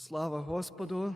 Слава Господу!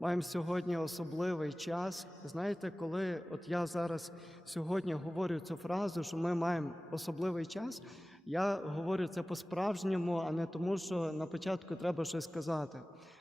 Маємо сьогодні особливий час. Знаєте, коли от я зараз сьогодні говорю цю фразу, що ми маємо особливий час, я говорю це по-справжньому, а не тому, що на початку треба щось сказати.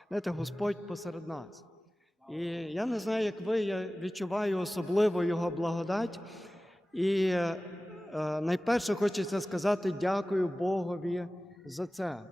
Знаєте, Господь посеред нас. І я не знаю, як ви, я відчуваю особливо Його благодать. І е, найперше хочеться сказати дякую Богові за це.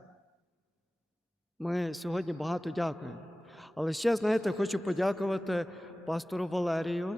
Ми сьогодні багато дякуємо. Але ще, знаєте, хочу подякувати пастору Валерію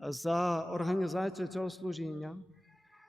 за організацію цього служіння.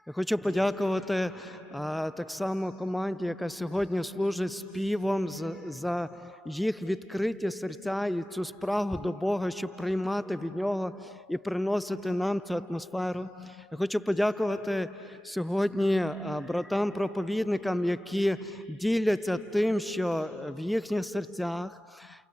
Я хочу подякувати а, так само команді, яка сьогодні служить співом за, за їх відкриті серця і цю спрагу до Бога, щоб приймати від Нього і приносити нам цю атмосферу. Я хочу подякувати сьогодні братам-проповідникам, які діляться тим, що в їхніх серцях.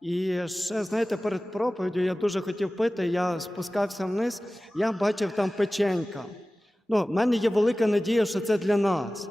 І ще, знаєте, перед проповіддю я дуже хотів пити, я спускався вниз, я бачив там печенька. Ну, в мене є велика надія, що це для нас.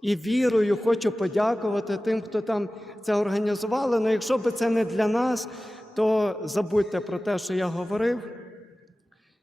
І вірою хочу подякувати тим, хто там це організували. Ну, якщо б це не для нас, то забудьте про те, що я говорив.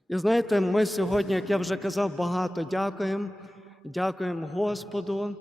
І знаєте, ми сьогодні, як я вже казав, багато дякуємо, дякуємо Господу.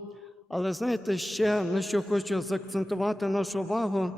Але знаєте, ще на що хочу заакцентувати нашу увагу,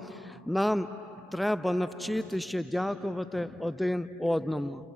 нам треба навчитися дякувати один одному.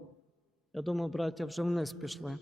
Я думаю, браття вже вниз пішли.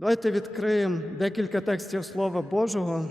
Давайте відкриємо декілька текстів Слова Божого.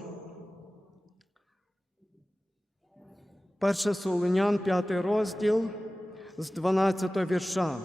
Перше Солонян, п'ятий розділ з 12 вірша.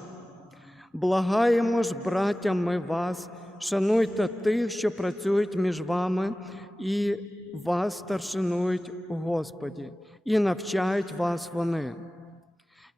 Благаємо ж, браття, ми вас, шануйте тих, що працюють між вами, і вас старшинують у Господі, і навчають вас вони.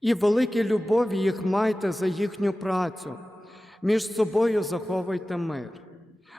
І великі любові їх майте за їхню працю, між собою заховуйте мир.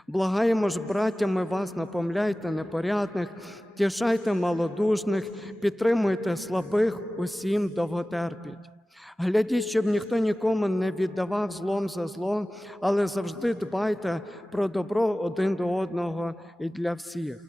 Благаємо ж, браттями, вас, напомляйте непорядних, тішайте малодушних, підтримуйте слабих, усім довготерпіть. Глядіть, щоб ніхто нікому не віддавав злом за зло, але завжди дбайте про добро один до одного і для всіх.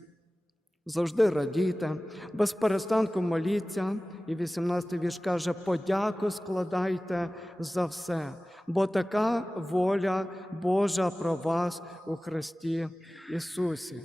Завжди радійте, без перестанку моліться. І 18-й вірш каже: подяку складайте за все, бо така воля Божа про вас у Христі Ісусі.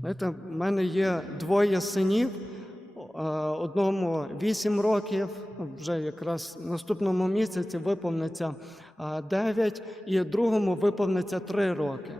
Знаєте, в мене є двоє синів, одному 8 років, вже якраз в наступному місяці виповниться 9, і другому виповниться 3 роки.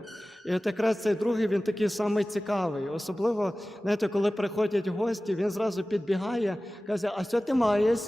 І от якраз цей другий він такий самий цікавий. Особливо, знаєте, коли приходять гості, він зразу підбігає, каже, а що ти маєш?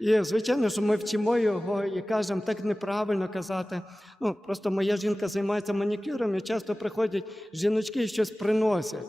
І, звичайно, що ми вчимо його і кажемо, так неправильно казати. Ну, Просто моя жінка займається манікюром, і часто приходять жіночки і щось приносять.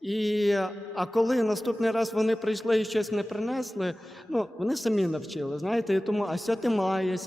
І, А коли наступний раз вони прийшли і щось не принесли, ну, вони самі навчили, знаєте, і тому, а що ти маєш?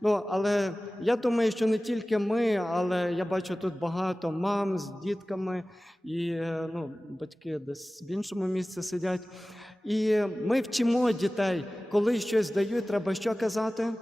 Ну, але я думаю, що не тільки ми, але я бачу тут багато мам з дітками, і ну, батьки десь в іншому місці сидять. І ми вчимо дітей, коли щось дають, треба що казати?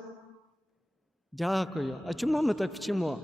Дякую. А чому ми так вчимо?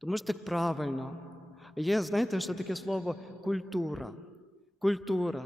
Тому що так правильно. Є, знаєте, що таке слово культура. Культура.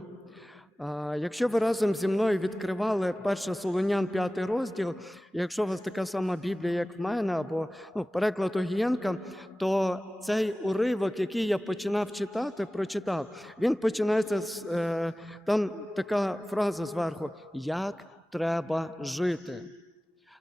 Якщо ви разом зі мною відкривали 1 Солонян, 5 розділ, якщо у вас така сама Біблія, як в мене, або ну, переклад Огієнка, то цей уривок, який я починав читати, прочитав, він починається з е, там така фраза зверху: Як треба жити.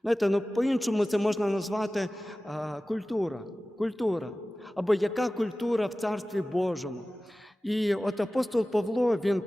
Знаєте, ну по-іншому це можна назвати а, культура. Культура. Або яка культура в Царстві Божому. І от апостол Павло, він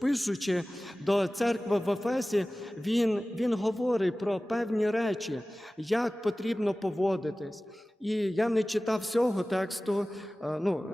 пишучи до церкви в Ефесі, він він говорить про певні речі, як потрібно поводитись. І я не читав всього тексту, ну,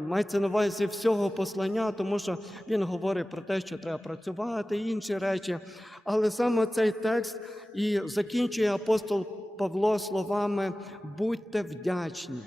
мається на увазі всього послання, тому що він говорить про те, що треба працювати, інші речі. Але саме цей текст і закінчує апостол Павло словами: будьте вдячні,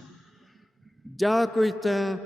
дякуйте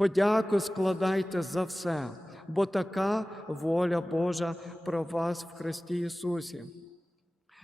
подяку складайте за все, бо така воля Божа про вас в Христі Ісусі.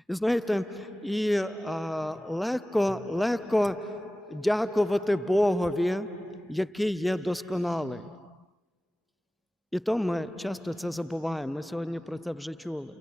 І знаєте, і а, легко, легко дякувати Богові, який є досконалий. І то ми часто це забуваємо. Ми сьогодні про це вже чули.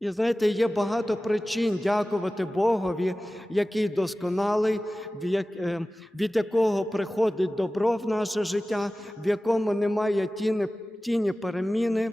І знаєте, є багато причин дякувати Богові, який досконалий, е, від якого приходить добро в наше життя, в якому немає тіні, тіні переміни.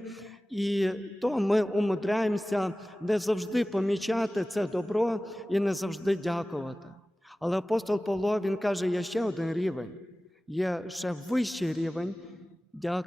І то ми умудряємося не завжди помічати це добро і не завжди дякувати. Але апостол Павло він каже, є ще один рівень, є ще вищий рівень,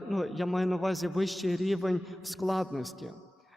ну, я маю на увазі вищий рівень складності.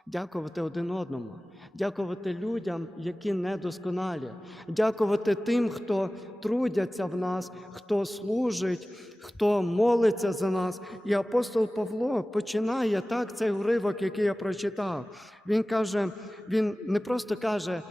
Дякувати один одному, дякувати людям, які недосконалі, дякувати тим, хто трудяться в нас, хто служить, хто молиться за нас. І апостол Павло починає так цей уривок, який я прочитав. Він каже, він не просто каже,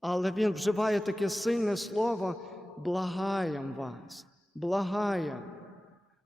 але він вживає таке сильне слово благаєм вас, благаєм.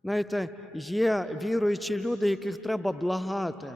Знаєте, є віруючі люди, яких треба благати.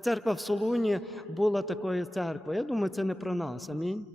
Церква в Солуні була такою церквою. Я думаю, це не про нас. Амінь.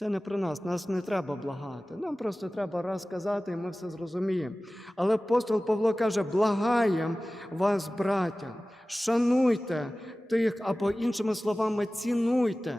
Це не про нас, нас не треба благати. Нам просто треба раз сказати, і ми все зрозуміємо. Але апостол Павло каже: благаєм вас, браття, шануйте тих, або іншими словами, цінуйте.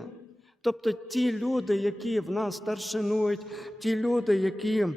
Тобто ті люди, які в нас старшинують, ті люди, які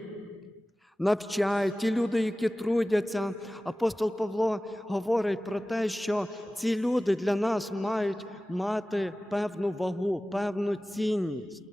навчають, ті люди, які трудяться. Апостол Павло говорить про те, що ці люди для нас мають мати певну вагу, певну цінність.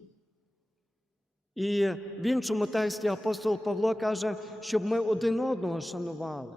І в іншому тексті апостол Павло каже, щоб ми один одного шанували.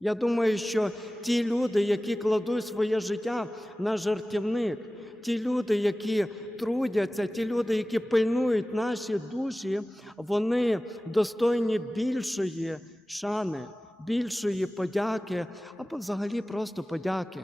Я думаю, що ті люди, які кладуть своє життя на жертівник, ті люди, які трудяться, ті люди, які пильнують наші душі, вони достойні більшої шани, більшої подяки, або взагалі просто подяки.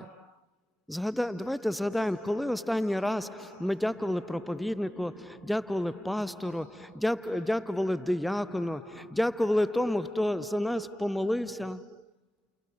Давайте згадаємо, коли останній раз ми дякували проповіднику, дякували пастору, дяк... дякували диякону, дякували тому, хто за нас помолився.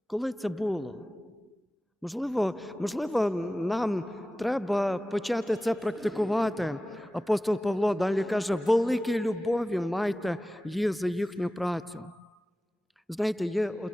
Коли це було? Можливо, можливо, нам треба почати це практикувати. Апостол Павло далі каже: великій любові майте їх за їхню працю. Знаєте, є от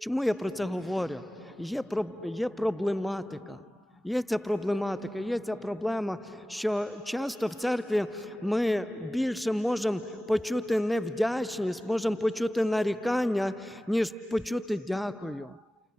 чому я про це говорю? Є, є проблематика. Є ця проблематика, є ця проблема, що часто в церкві ми більше можемо почути невдячність, можемо почути нарікання, ніж почути дякую.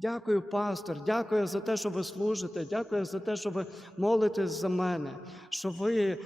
Дякую, пастор, дякую за те, що ви служите, дякую за те, що ви молитесь за мене, що ви е,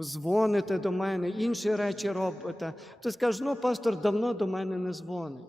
дзвоните до мене, інші речі робите. Ти скажеш, ну, пастор давно до мене не дзвонить.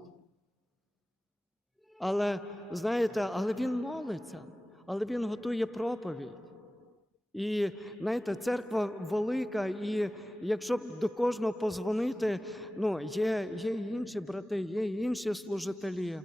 Але знаєте, але він молиться, але він готує проповідь. І знаєте, церква велика, і якщо б до кожного позвонити, ну, є, є інші брати, є інші служителі.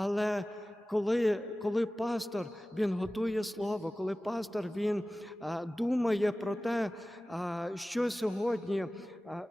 Але коли, коли пастор він готує слово, коли пастор він а, думає про те, а, що сьогодні. А,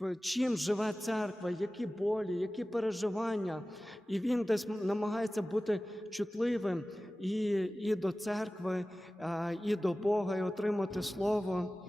в чим живе церква, які болі, які переживання. І він десь намагається бути чутливим і, і до церкви, а, і до Бога, і отримати слово.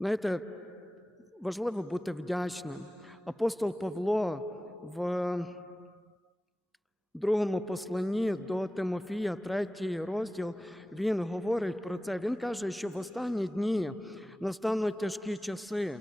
Знаєте, важливо бути вдячним. Апостол Павло в другому посланні до Тимофія, третій розділ, він говорить про це. Він каже, що в останні дні настануть тяжкі часи.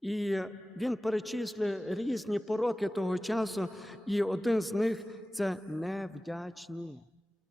І він перечислює різні пороки того часу, і один з них це невдячні.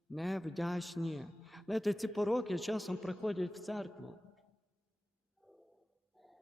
Невдячні. Знаєте, ці пороки часом приходять в церкву.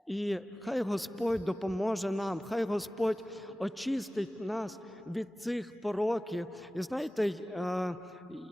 І хай Господь допоможе нам, хай Господь очистить нас від цих пороків. І знаєте, е,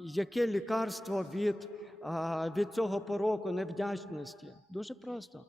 яке лікарство від, е, від цього пороку невдячності? Дуже просто.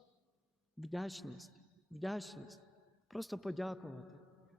Вдячність. Вдячність. Просто подякувати.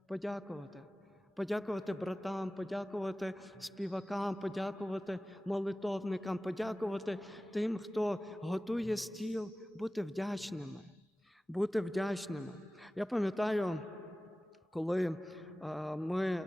Подякувати. Подякувати братам, подякувати співакам, подякувати молитовникам, подякувати тим, хто готує стіл, бути вдячними. Бути вдячними. Я пам'ятаю, коли е, ми е,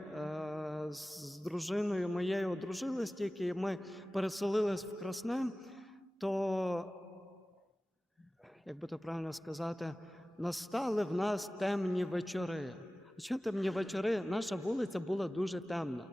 з дружиною моєю одружились тільки, ми переселились в Красне, то як би то правильно сказати, настали в нас темні вечори. Що темні вечори, наша вулиця була дуже темна.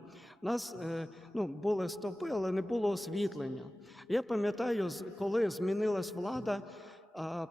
У нас е, ну, були стовпи, але не було освітлення. Я пам'ятаю, коли змінилась влада,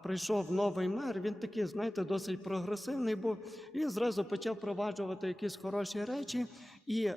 прийшов новий мер, він такий, знаєте, досить прогресивний був. Він зразу почав впроваджувати якісь хороші речі. І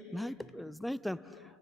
знаєте,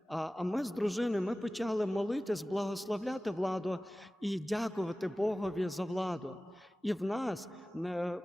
а, а ми з дружиною ми почали молитись, благословляти владу і дякувати Богові за владу. І в нас не, е,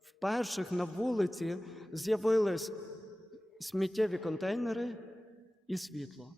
в перших на вулиці з'явились сміттєві контейнери і світло.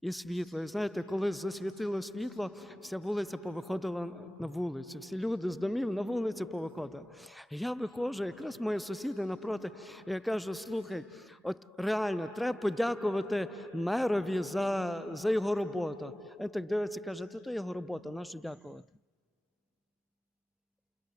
І світло. І знаєте, коли засвітило світло, вся вулиця повиходила на вулицю. Всі люди з домів на вулицю повиходили. Я виходжу, якраз мої сусіди напроти, і я кажу: слухай, от реально, треба подякувати мерові за, за його роботу. Він так дивиться і каже, це то його робота, на що дякувати?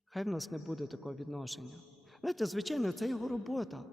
Хай в нас не буде такого відношення. Знаєте, звичайно, це його робота.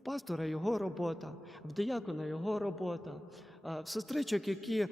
В пастора його робота, в диякона його робота, в сестричок, які е,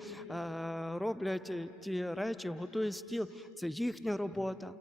роблять ті речі, готують стіл, це їхня робота.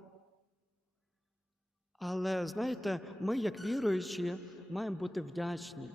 Але знаєте, ми, як віруючі, маємо бути вдячні.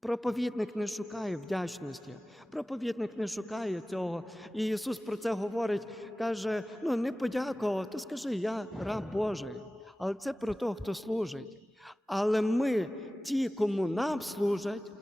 Проповідник не шукає вдячності, проповідник не шукає цього. І Ісус про це говорить, каже: ну не подякував, то скажи, я раб Божий. Але це про того, хто служить. Але ми, ті, кому нам служать,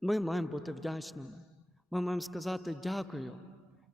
ми маємо бути вдячними. Ми маємо сказати дякую,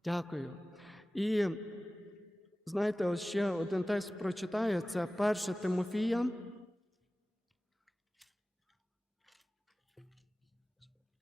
дякую. І знаєте, ось ще один текст прочитаю, це 1 Тимофія.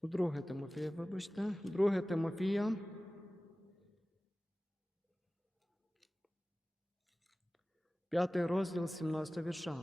Друге Тимофія, вибачте, друге Тимофія. П'ятий розділ 17 вірша.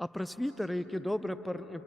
А просвітери, які добре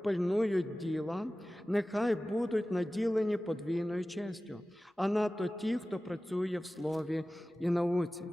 пильнують діла, нехай будуть наділені подвійною честю, а надто ті, хто працює в слові і науці.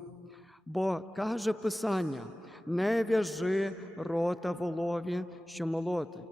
Бо каже Писання: не в'яжи рота волові, що молотить,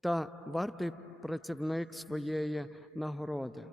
та вартий працівник своєї нагороди.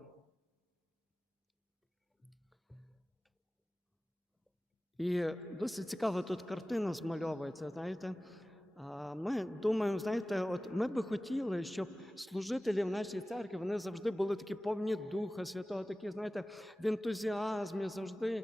І досить цікава тут картина змальовується, знаєте. Ми думаємо, знаєте, от ми би хотіли, щоб служителі в нашій церкві вони завжди були такі повні Духа Святого, такі, знаєте, в ентузіазмі завжди.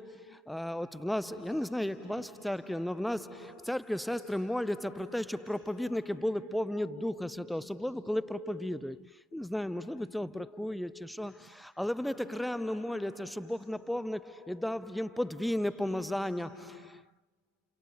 От в нас, я не знаю, як у вас в церкві, але в нас в церкві сестри моляться про те, щоб проповідники були повні Духа Святого, особливо коли проповідують. Не знаю, можливо, цього бракує чи що. Але вони так ревно моляться, щоб Бог наповнив і дав їм подвійне помазання.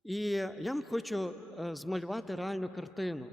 І я вам хочу е, змалювати реальну картину.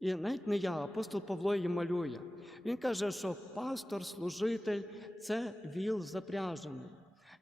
І навіть не я, апостол Павло її малює. Він каже, що пастор, служитель це віл запряжений.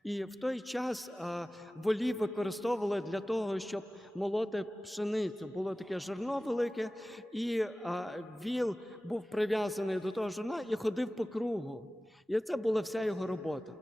І в той час а, волів використовували для того, щоб молоти пшеницю. Було таке жерно велике, і віл був прив'язаний до того жерна і ходив по кругу. І це була вся його робота.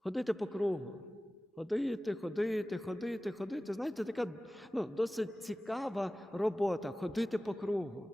Ходити по кругу. Ходити, ходити, ходити, ходити. Знаєте, така ну, досить цікава робота ходити по кругу.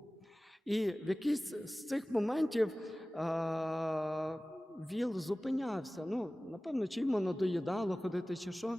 І в якийсь з цих моментів а, віл зупинявся. Ну, напевно, чи йому надоїдало ходити, чи що.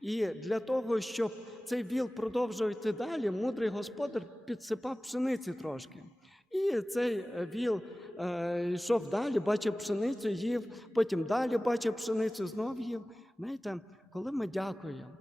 І для того, щоб цей віл продовжував йти далі, мудрий господар підсипав пшениці трошки. І цей е, віл е, йшов далі, бачив пшеницю, їв, потім далі бачив пшеницю, знов їв. Знаєте, коли ми дякуємо,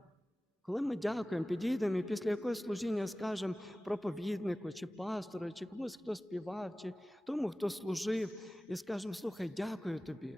коли ми дякуємо, підійдемо і після якогось служіння скажемо проповіднику, чи пастору, чи комусь, хто співав, чи тому, хто служив, і скажемо, слухай, дякую тобі.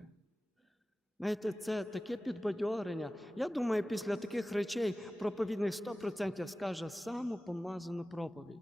Знаєте, це таке підбадьорення. Я думаю, після таких речей проповідник 100% скаже саму помазану проповідь.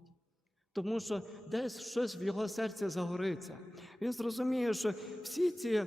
Тому що десь щось в його серці загориться. Він зрозуміє, що всі ці,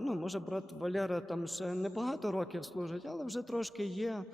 ну, може, брат Валера там ще небагато років служить, але вже трошки є.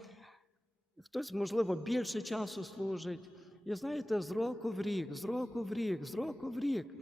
Хтось, можливо, більше часу служить. І знаєте, з року в рік, з року в рік, з року в рік.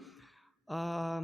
А,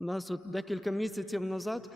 у нас от декілька місяців назад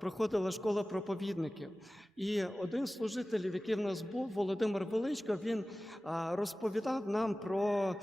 проходила школа проповідників. І один з служителів, який в нас був, Володимир Величко, він розповідав нам про,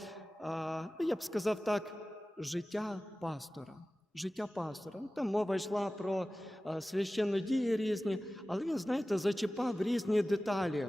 ну, я б сказав так, життя пастора. Життя пастора. Ну, Там мова йшла про священнодії різні, але він, знаєте, зачіпав різні деталі.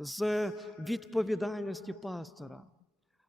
з відповідальності пастора.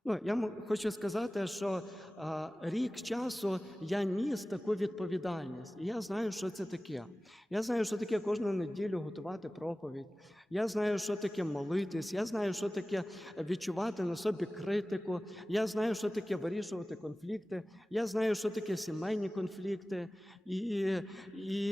Ну, я хочу сказати, що а, рік часу я ніс таку відповідальність. І я знаю, що це таке. Я знаю, що таке кожну неділю готувати проповідь. Я знаю, що таке молитись. Я знаю, що таке відчувати на собі критику. Я знаю, що таке вирішувати конфлікти. Я знаю, що таке сімейні конфлікти. І, і, і,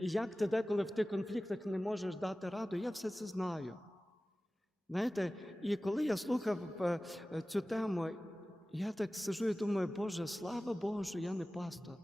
і як ти деколи в тих конфліктах не можеш дати раду. Я все це знаю. Знаєте, і коли я слухав е, е, цю тему, я так сижу і думаю, Боже, слава Богу, що я не пастор.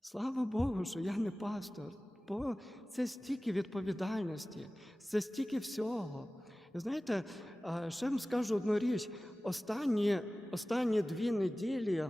Слава Богу, що я не пастор. Бо це стільки відповідальності, це стільки всього. І знаєте, е, ще вам скажу одну річ: останні, останні дві неділі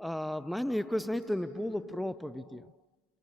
в мене якось, знаєте, не було проповіді.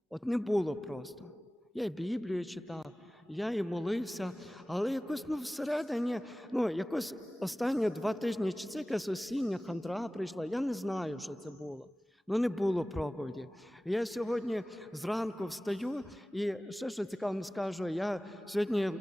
От не було просто. Я і Біблію читав, я і молився, але якось ну, всередині, ну, якось останні два тижні, чи це якась осіння хандра прийшла, я не знаю, що це було. Ну, не було проповіді. Я сьогодні зранку встаю, і ще що цікаво скажу, я сьогодні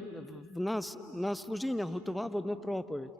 в нас на служіння готував одну проповідь.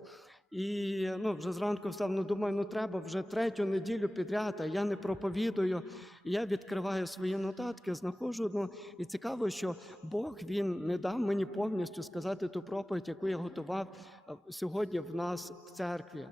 І ну, вже зранку встав, ну думаю, ну треба вже третю неділю підряд, а я не проповідую. Я відкриваю свої нотатки, знаходжу одну. І цікаво, що Бог він не дав мені повністю сказати ту проповідь, яку я готував е, сьогодні в нас в церкві.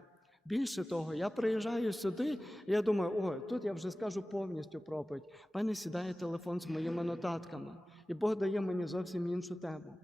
Більше того, я приїжджаю сюди, і я думаю, о, тут я вже скажу повністю проповідь. В мене сідає телефон з моїми нотатками, і Бог дає мені зовсім іншу тему.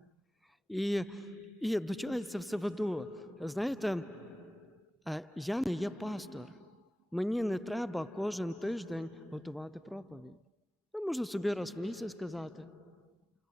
І, і до чого я це все веду? Знаєте, е, я не є пастор. Мені не треба кожен тиждень готувати проповідь. Я можу собі раз в місяць сказати.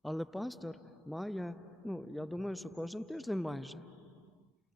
Але пастор має, ну, я думаю, що кожен тиждень майже.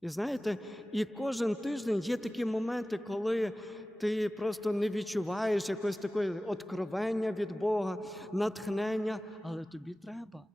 І знаєте, і кожен тиждень є такі моменти, коли ти просто не відчуваєш якось такої откровення від Бога, натхнення, але тобі треба.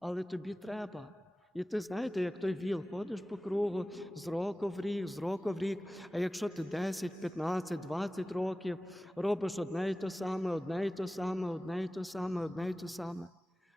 Але тобі треба. І ти знаєте, як той віл, ходиш по кругу з року в рік, з року в рік. А якщо ти 10, 15, 20 років робиш одне і те саме, одне і те саме, одне і те саме, одне і те саме.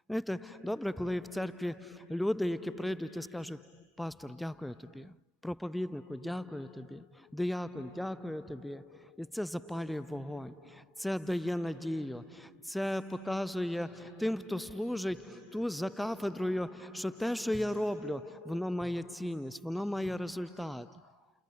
Знаєте, добре, коли в церкві люди, які прийдуть і скажуть, пастор, дякую тобі, проповіднику, дякую тобі, диякон, дякую тобі. І це запалює вогонь, це дає надію, це показує тим, хто служить тут за кафедрою, що те, що я роблю, воно має цінність, воно має результат.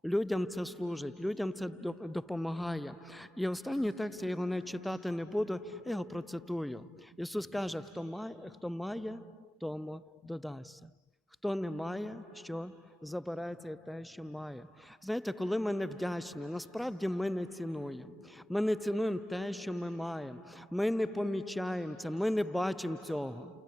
Людям це служить, людям це допомагає. І останній текст я його не читати не буду, я його процитую. Ісус каже: хто має, хто має тому додасться. Хто не має, що забереться те, що має. Знаєте, коли ми не вдячні, насправді ми не цінуємо. Ми не цінуємо те, що ми маємо. Ми не помічаємо це, ми не бачимо цього.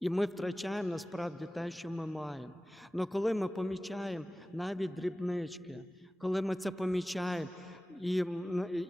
І ми втрачаємо насправді те, що ми маємо. Але коли ми помічаємо навіть дрібнички, коли ми це помічаємо, і,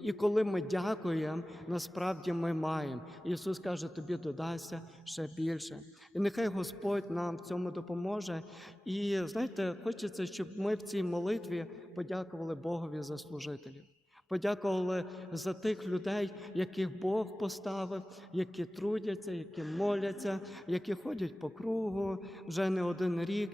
і коли ми дякуємо, насправді ми маємо. Ісус каже, тобі додасться ще більше. І нехай Господь нам в цьому допоможе. І знаєте, хочеться, щоб ми в цій молитві подякували Богові за служителів. Подякували за тих людей, яких Бог поставив, які трудяться, які моляться, які ходять по кругу вже не один рік,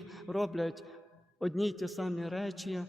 роблять одні й ті самі речі,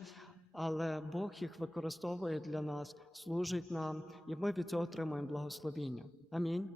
але Бог їх використовує для нас, служить нам, і ми від цього отримаємо благословіння. Амінь.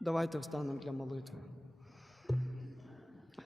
Давайте встанемо для молитви.